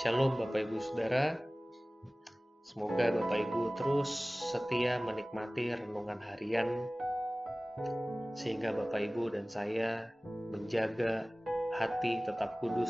Shalom Bapak Ibu Saudara. Semoga Bapak Ibu terus setia menikmati renungan harian sehingga Bapak Ibu dan saya menjaga hati tetap kudus,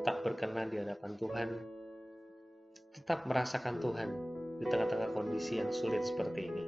tetap berkenan di hadapan Tuhan, tetap merasakan Tuhan di tengah-tengah kondisi yang sulit seperti ini.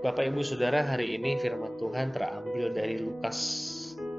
Bapak Ibu Saudara, hari ini firman Tuhan terambil dari Lukas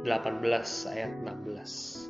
18 ayat 16.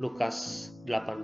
Lukas 18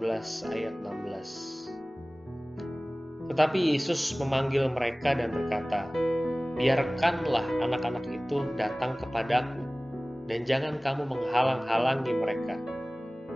ayat 16. Tetapi Yesus memanggil mereka dan berkata, Biarkanlah anak-anak itu datang kepadaku, dan jangan kamu menghalang-halangi mereka.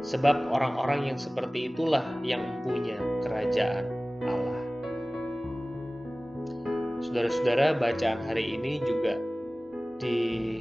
Sebab orang-orang yang seperti itulah yang mempunyai kerajaan Allah. Saudara-saudara, bacaan hari ini juga di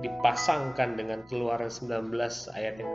dipasangkan dengan keluaran 19 ayat yang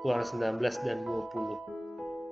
keluaran 19 dan 20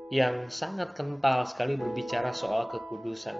yang sangat kental sekali berbicara soal kekudusan.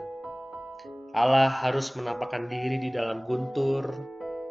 Allah harus menampakkan diri di dalam guntur,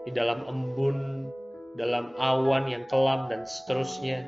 di dalam embun, dalam awan yang kelam dan seterusnya,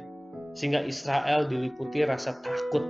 sehingga Israel diliputi rasa takut.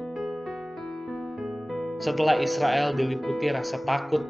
Setelah Israel diliputi rasa takut,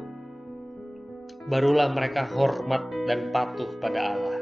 barulah mereka hormat dan patuh pada Allah.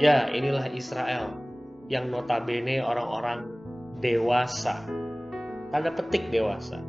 Ya, inilah Israel yang notabene orang-orang dewasa. Tanda petik dewasa.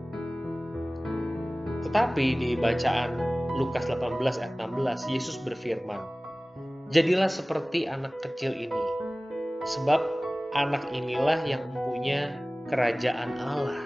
Tetapi di bacaan Lukas 18 ayat 16, Yesus berfirman, Jadilah seperti anak kecil ini, sebab anak inilah yang mempunyai kerajaan Allah.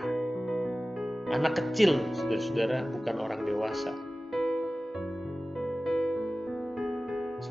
Anak kecil, saudara-saudara, bukan orang dewasa.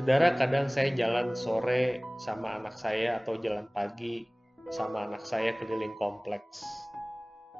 Saudara, kadang saya jalan sore sama anak saya atau jalan pagi sama anak saya keliling kompleks.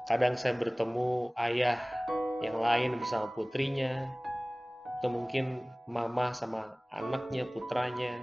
Kadang saya bertemu ayah yang lain bersama putrinya, atau mungkin mama sama anaknya, putranya.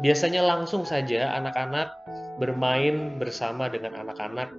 Biasanya langsung saja anak-anak bermain bersama dengan anak-anak,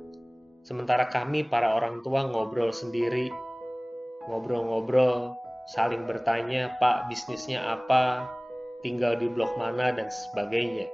sementara kami para orang tua ngobrol sendiri, ngobrol-ngobrol saling bertanya, Pak bisnisnya apa, tinggal di blok mana, dan sebagainya.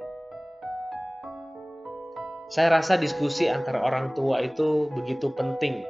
Saya rasa diskusi antara orang tua itu begitu penting,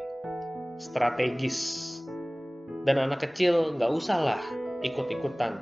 strategis, dan anak kecil nggak usah lah ikut-ikutan.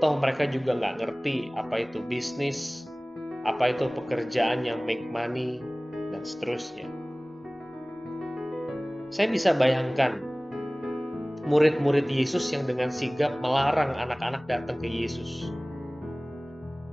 Toh mereka juga nggak ngerti apa itu bisnis, apa itu pekerjaan yang make money, dan seterusnya. Saya bisa bayangkan murid-murid Yesus yang dengan sigap melarang anak-anak datang ke Yesus.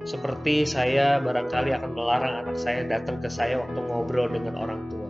Seperti saya barangkali akan melarang anak saya datang ke saya waktu ngobrol dengan orang tua.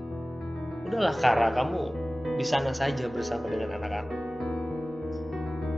Udahlah Kara, kamu di sana saja bersama dengan anak-anak.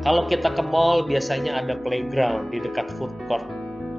Kalau kita ke mall biasanya ada playground di dekat food court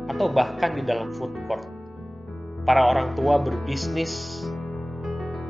atau bahkan di dalam food court. Para orang tua berbisnis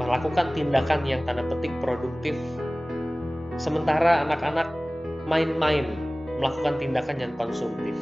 melakukan tindakan yang tanda petik produktif Sementara anak-anak main-main melakukan tindakan yang konsumtif.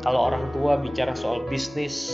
Kalau orang tua bicara soal bisnis,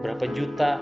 berapa juta,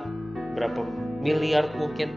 berapa miliar mungkin,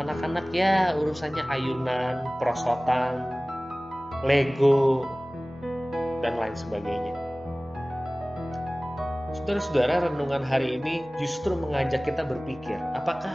anak-anak ya urusannya ayunan, perosotan, Lego, dan lain sebagainya. Saudara-saudara, renungan hari ini justru mengajak kita berpikir, apakah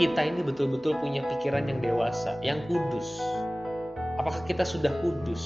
kita ini betul-betul punya pikiran yang dewasa, yang kudus. Apakah kita sudah kudus?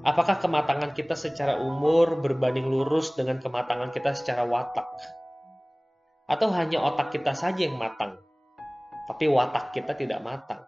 Apakah kematangan kita secara umur berbanding lurus dengan kematangan kita secara watak? Atau hanya otak kita saja yang matang, tapi watak kita tidak matang?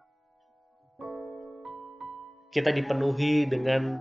Kita dipenuhi dengan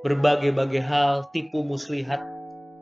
berbagai-bagai hal, tipu muslihat,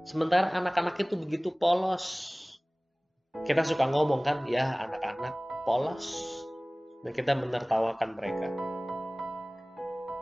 sementara anak-anak itu begitu polos, kita suka ngomong kan, ya anak-anak polos, dan kita menertawakan mereka.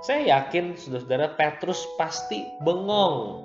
Saya yakin, saudara-saudara, Petrus pasti bengong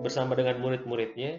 bersama dengan murid-muridnya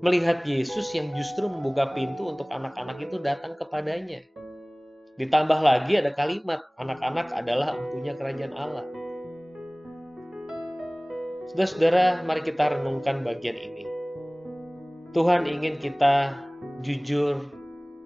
melihat Yesus yang justru membuka pintu untuk anak-anak itu datang kepadanya. Ditambah lagi ada kalimat, anak-anak adalah empunya kerajaan Allah. Saudara-saudara, mari kita renungkan bagian ini. Tuhan ingin kita jujur,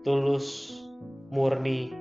tulus, murni,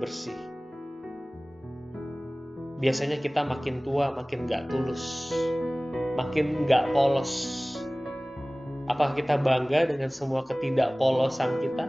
bersih. Biasanya kita makin tua makin gak tulus, makin gak polos. Apakah kita bangga dengan semua ketidakpolosan kita?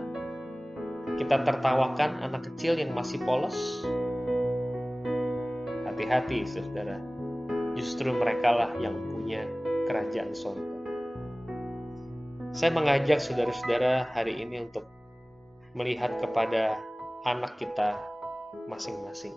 Kita tertawakan anak kecil yang masih polos? Hati-hati, saudara. Justru merekalah yang punya kerajaan surga. Saya mengajak saudara-saudara hari ini untuk melihat kepada anak kita masing-masing.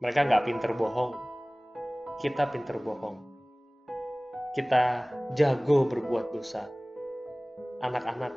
Mereka nggak pinter bohong, kita pinter bohong kita jago berbuat dosa. Anak-anak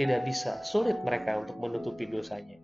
tidak bisa, sulit mereka untuk menutupi dosanya.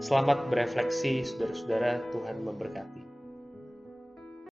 Selamat berefleksi, saudara-saudara. Tuhan memberkati.